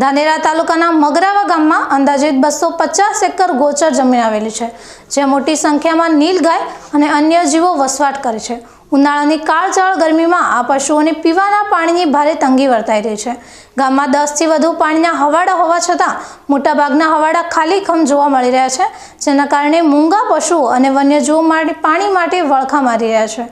ધાનેરા તાલુકાના મગરાવા ગામમાં અંદાજિત બસો પચાસ એકર ગોચર જમીન આવેલી છે જ્યાં મોટી સંખ્યામાં નીલગાય અને અન્ય જીવો વસવાટ કરે છે. ઉનાળાની કાળઝાળ ગરમીમાં આ પશુઓને પીવાના પાણીની ભારે તંગી વર્તાઈ રહી છે. ગામમાં દસથી વધુ પાણીના હવાડા હોવા છતાં મોટાભાગના હવાડા ખાલી ખમ જોવા મળી રહ્યા છે, જેના કારણે મૂંગા પશુઓ અને વન્યજીવો માટે પાણી માટે વળખા મારી રહ્યા છે.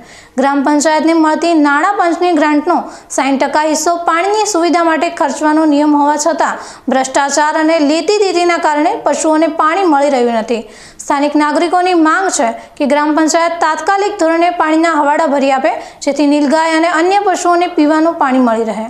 ગ્રામ પંચાયતને મળતી નાણાં પંચની ગ્રાન્ટનો સાઈઠ ટકા હિસ્સો પાણીની સુવિધા માટે ખર્ચવાનો નિયમ હોવા છતાં ભ્રષ્ટાચાર અને લેતી દેતીના કારણે પશુઓને પાણી મળી રહ્યું નથી. સ્થાનિક નાગરિકોની માંગ છે કે ગ્રામ પંચાયત તાત્કાલિક ધોરણે પાણીના હવાડા ભરી આપે, જેથી નીલગાય અને અન્ય પશુઓને પીવાનું પાણી મળી રહે.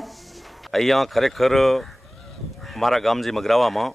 અહીંયા ખરેખર મારા ગામ મગરાવામાં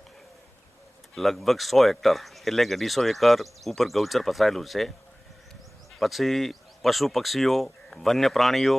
લગભગ સો હેક્ટર, એટલે કે અઢીસો એકર ઉપર ગૌચર પથરાયેલું છે. પછી પશુ પક્ષીઓ વન્ય પ્રાણીઓ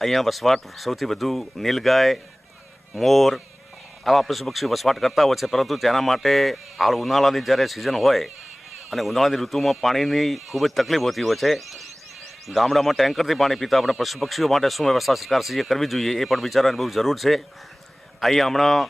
અહીંયા વસવાટ સૌથી વધુ નીલગાય મોર, આવા પશુ પક્ષીઓ વસવાટ કરતા હોય છે, પરંતુ તેના માટે હાલ ઉનાળાની જ્યારે સિઝન હોય અને ઉનાળાની ઋતુમાં પાણીની ખૂબ જ તકલીફ હોતી હોય છે, ગામડામાં ટેન્કરથી પાણી પીતા આપણે પશુ પક્ષીઓ માટે શું વ્યવસ્થા સરકારશ્રીએ કરવી જોઈએ એ પણ વિચારવાની બહુ જરૂર છે. અહીંયા હમણાં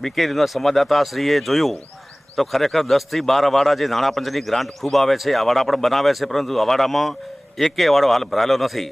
બીકેડીના સંવાદદાતાશ્રીએ જોયું તો ખરેખર દસથી બાર અવાડા જે નાણાં પંચની ગ્રાન્ટ ખૂબ આવે છે અવાડા પણ બનાવે છે, પરંતુ અવાડામાં એકે અવાડો હાલ ભરાયેલો નથી.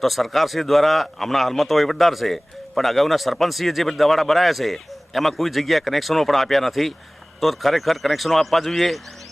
તો સરકારશ્રી દ્વારા હમણાં હાલમાં તો વહીવટદાર છે, પણ અગાઉના સરપંચશ્રીએ જે બધા અવાડા બનાવ્યા છે, એમાં કોઈ જગ્યાએ કનેક્શનો પણ આપ્યા નથી. તો ખરેખર કનેક્શનો આપવા જોઈએ,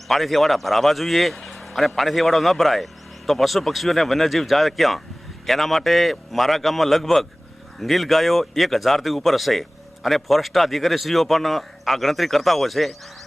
પાણીથી અવાડા ભરાવા જોઈએ, અને પાણીથી અવાડો ન ભરાય, તો પશુ પક્ષીઓને વન્યજીવ જાય ક્યાં? એના માટે મારા ગામમાં લગભગ નીલગાયો એક હજારથી ઉપર હશે. અને ફોરેસ્ટ અધિકારીશ્રીઓ પણ આ ગણતરી કરતા હોય છે.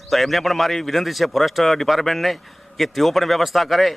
તો એમને પણ મારી વિનંતી છે ફોરેસ્ટ ડિપાર્ટમેન્ટને કે તેઓ પણ વ્યવસ્થા કરે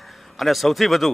અને સૌથી વધુ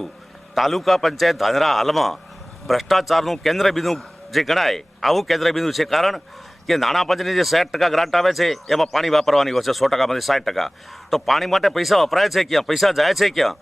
તાલુકા પંચાયત ધાંધરા હાલમાં ભ્રષ્ટાચારનું કેન્દ્ર બિંદુ જે ગણાય, આવું કેન્દ્રબિંદુ છે. કારણ કે નાણાં પંચની જે સાઠ ટકા ગ્રાન્ટ આવે છે, એમાં પાણી વાપરવાની હોય છે, સો ટકામાંથી સાઠ ટકા. તો પાણી માટે પૈસા વપરાય છે ક્યાં? પૈસા જાય છે ક્યાં?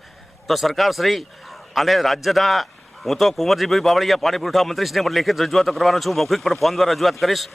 તો સરકારશ્રી અને રાજ્યના, હું તો કુંવરજીભાઈ બાવળીયા પાણી પુરવઠા મંત્રીશ્રીને પણ લેખિત રજૂઆતો કરવાનો છું. મૌખિક પર ફોન દ્વારા રજૂઆત કરીશ.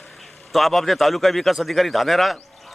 તો આ બાબતે તાલુકા વિકાસ અધિકારી ધાનેરા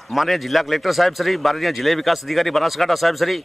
માન્ય જિલ્લા કલેક્ટર સાહેબ શ્રી, માનનીય જિલ્લા વિકાસ અધિકારી બનાસકાંઠા સાહેબ શ્રી,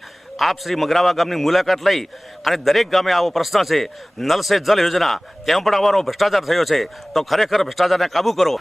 આપ શ્રી મગરાવા ગામની મુલાકાત લઈ અને દરેક ગામે આવો પ્રશ્ન છે, નલ સે જલ યોજના, તેમાં પણ આવવાનો ભ્રષ્ટાચાર થયો છે, તો ખરેખર ભ્રષ્ટાચારને કાબૂ કરો.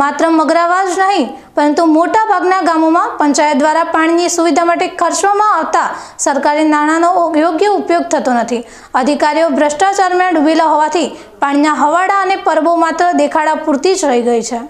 માત્ર મગરાવા જ નહીં, પરંતુ મોટા ભાગના ગામોમાં પંચાયત દ્વારા પાણીની સુવિધા માટે ખર્ચવામાં આવતા સરકારી નાણાંનો યોગ્ય ઉપયોગ થતો નથી. અધિકારીઓ ભ્રષ્ટાચારમાં ડૂબેલા હોવાથી પાણીના હવાડા અને પરબો માત્ર દેખાડા પૂરતી જ રહી ગઈ છે.